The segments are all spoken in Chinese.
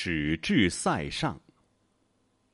始至塞上。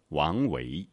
王维。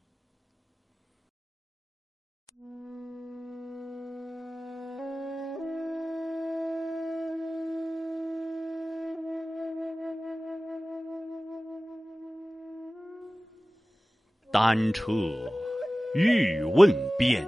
单车欲问边，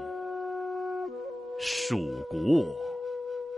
蜀国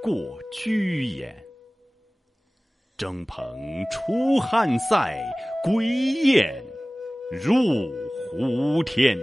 过居延。征蓬出汉塞，归雁入胡天。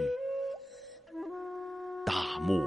大漠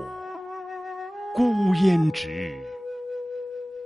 孤烟直，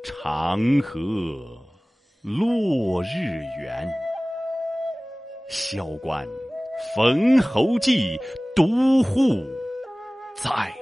长河落日圆。萧关。逢侯骑，独护在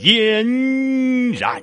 燕然。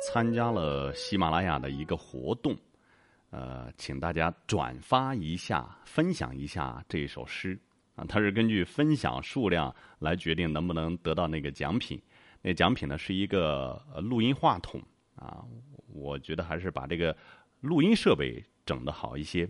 参加了喜马拉雅的一个活动，呃，请大家转发一下，分享一下这一首诗啊。它是根据分享数量来决定能不能得到那个奖品。那奖品呢是一个录音话筒啊。我觉得还是把这个录音设备整得好一些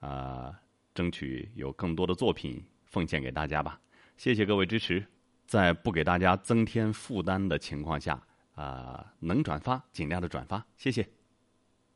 啊。争取有更多的作品奉献给大家吧，谢谢各位支持，在不给大家增添负担的情况下，啊，能转发尽量的转发，谢谢。